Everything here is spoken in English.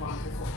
wonderful.